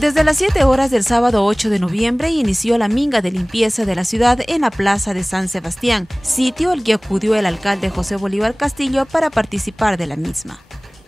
Desde las 7 horas del sábado 8 de noviembre inició la minga de limpieza de la ciudad en la plaza de San Sebastián, sitio al que acudió el alcalde José Bolívar Castillo para participar de la misma.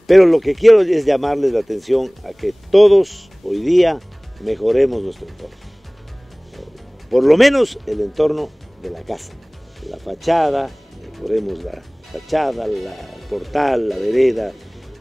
Pero lo que quiero es llamarles la atención a que todos hoy día mejoremos nuestro entorno. Por lo menos el entorno de la casa, la fachada, mejoremos la fachada, la portal, la vereda,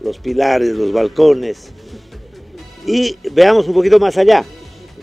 los pilares, los balcones, y veamos un poquito más allá.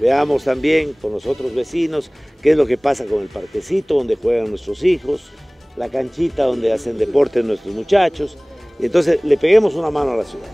Veamos también con los otros vecinos qué es lo que pasa con el parquecito donde juegan nuestros hijos, la canchita donde hacen deporte nuestros muchachos. Y entonces le peguemos una mano a la ciudad.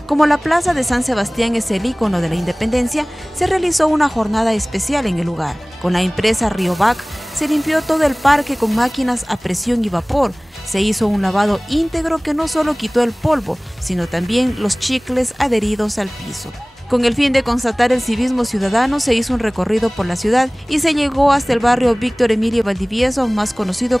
Como la plaza de San Sebastián es el icono de la independencia, se realizó una jornada especial en el lugar. Con la empresa Riovac se limpió todo el parque con máquinas a presión y vapor. Se hizo un lavado íntegro que no solo quitó el polvo, sino también los chicles adheridos al piso. Con el fin de constatar el civismo ciudadano, se hizo un recorrido por la ciudad y se llegó hasta el barrio Víctor Emilio Valdivieso, más conocido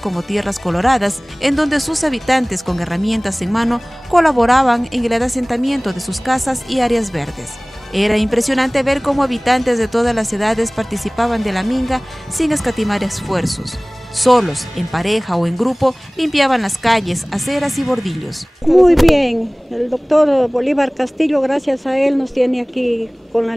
como Tierras Coloradas, en donde sus habitantes con herramientas en mano colaboraban en el asentamiento de sus casas y áreas verdes. Era impresionante ver cómo habitantes de todas las edades participaban de la minga sin escatimar esfuerzos solos, en pareja o en grupo, limpiaban las calles, aceras y bordillos. Muy bien, el doctor Bolívar Castillo, gracias a él, nos tiene aquí con la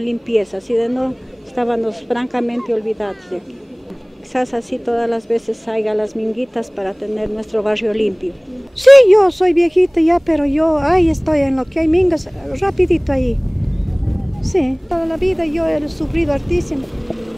limpieza, si de no estábamos francamente olvidados de aquí. Quizás así todas las veces salga las minguitas para tener nuestro barrio limpio. Sí, yo soy viejita ya, pero yo ahí estoy en lo que hay mingas, rapidito ahí. Sí, toda la vida yo he sufrido hartísimo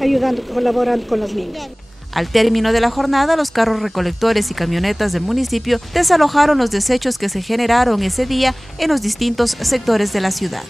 ayudando, colaborando con las mingas. Al término de la jornada, los carros recolectores y camionetas del municipio desalojaron los desechos que se generaron ese día en los distintos sectores de la ciudad.